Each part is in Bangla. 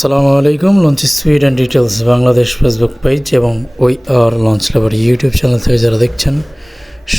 আসসালামু আলাইকুম launch sweet and details Bangladesh Facebook page এবং ওই আর লঞ্চ লেবার ইউটিউব চ্যানেল থেকে যারা দেখছেন,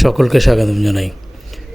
সকলকে স্বাগতম জানাই।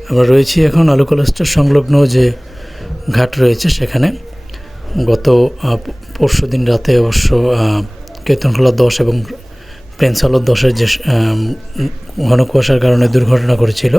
আমরা রয়েছি এখন আলু কলেস্টার সংলগ্ন যে ঘাট রয়েছে সেখানে। গত পরশু দিন রাতে অবশ্য কীর্তনখোলা দশ এবং প্রিন্স আলোর দশের যে ঘন কুয়াশার কারণে দুর্ঘটনা করেছিল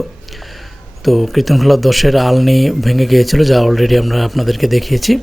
তো কীর্তনখোলা দশের আলনি ভেঙে গিয়েছিল, যা অলরেডি আমরা আপনাদেরকে দেখিয়েছি।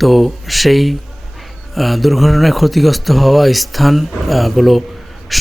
তো সেই দুর্ঘটনায় ক্ষতিগ্রস্ত হওয়া স্থানগুলো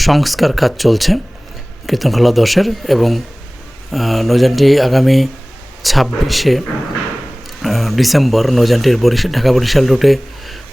সংস্কার কাজ চলছে কীর্তনখোলা দশের এবং আহ, নৌযানটি আগামী ছাব্বিশে ডিসেম্বর নৌযানটির বরিশাল ঢাকা বরিশাল রুটে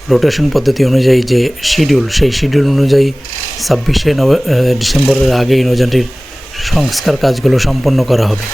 রোটেশন পদ্ধতি অনুযায়ী যে শিডিউল সেই শিডিউল অনুযায়ী ছাব্বিশে নভে ডিসেম্বরের আগেই নৌযানটির সংস্কার কাজগুলো সম্পন্ন করা হবে।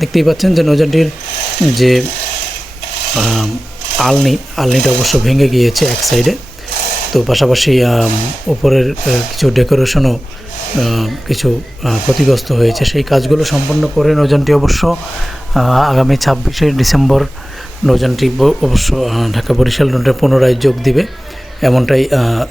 দেখতেই পাচ্ছেন যে নৌযানটির যে আলনি, আলনিটা অবশ্য ভেঙে গিয়েছে এক সাইডে তো পাশাপাশি উপরের কিছু ডেকোরেশনও কিছু ক্ষতিগ্রস্ত হয়েছে। সেই কাজগুলো সম্পন্ন করে নৌযানটি অবশ্য আগামী ছাব্বিশে ডিসেম্বর নৌযানটি ব- অবশ্য ঢাকা বরিশাল রুটে পুনরায় যোগ দিবে, এমনটাই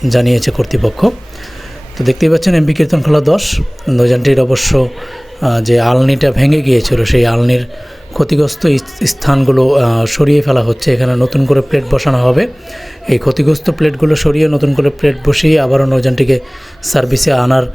জানিয়েছে কর্তৃপক্ষ। তো দেখতেই পাচ্ছেন এমপি কীর্তনখোলা দশ, নৌযানটির অবশ্য যে আলনিটা ভেঙে গিয়েছিল, সেই আলনির ক্ষতিগ্রস্ত স্থানগুলো সরিয়ে ফেলা হচ্ছে। এখানে নতুন করে প্লেট বসানো হবে। এই ক্ষতিগ্রস্ত প্লেটগুলো সরিয়ে নতুন করে প্লেট বসিয়ে আবারও নৌযানটিকে সার্ভিসে আনার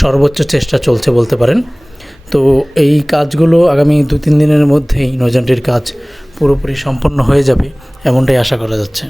সর্বোচ্চ চেষ্টা চলছে বলতে পারেন। তো এই কাজগুলো আগামী দু তিন দিনের মধ্যেই নৌযানটির কাজ পুরোপুরি সম্পন্ন হয়ে যাবে, এমনটাই আশা করা যাচ্ছে।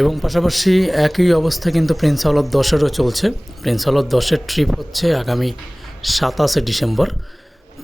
এবং পাশাপাশি একই অবস্থা কিন্তু প্রিন্স হলত দশেরও চলছে। প্রিন্স হলত দশের ট্রিপ হচ্ছে আগামী সাতাশে ডিসেম্বর।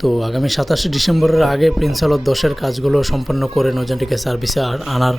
তো আগামী সাতাশে ডিসেম্বরের আগে প্রিন্স হলত দশের কাজগুলো সম্পন্ন করে নৌযানটিকে সার্ভিসে আনার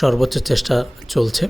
সর্বোচ্চ চেষ্টা চলছে।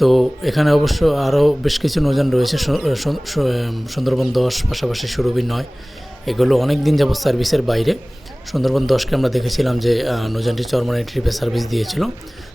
তো এখানে অবশ্য আরও বেশ কিছু নৌযান রয়েছে সুন্দরবন দশ পাশাপাশি সুরভি নয় এগুলো অনেক দিন যাবত সার্ভিসের বাইরে। সুন্দরবন দশকে আমরা দেখেছিলাম যে আহ, নৌযানটি চরমানি ট্রিপে সার্ভিস দিয়েছিল।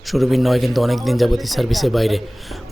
সুরভি নয় কিন্তু অনেক দিন যাবতই সার্ভিসের বাইরে।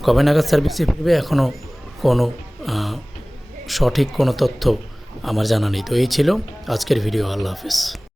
কবে নাগাদ সার্ভিসে ফিরবে এখনও কোনো সঠিক কোনো তথ্য আমার জানা নেই। তো এই ছিল আজকের ভিডিও। আল্লাহ হাফিজ।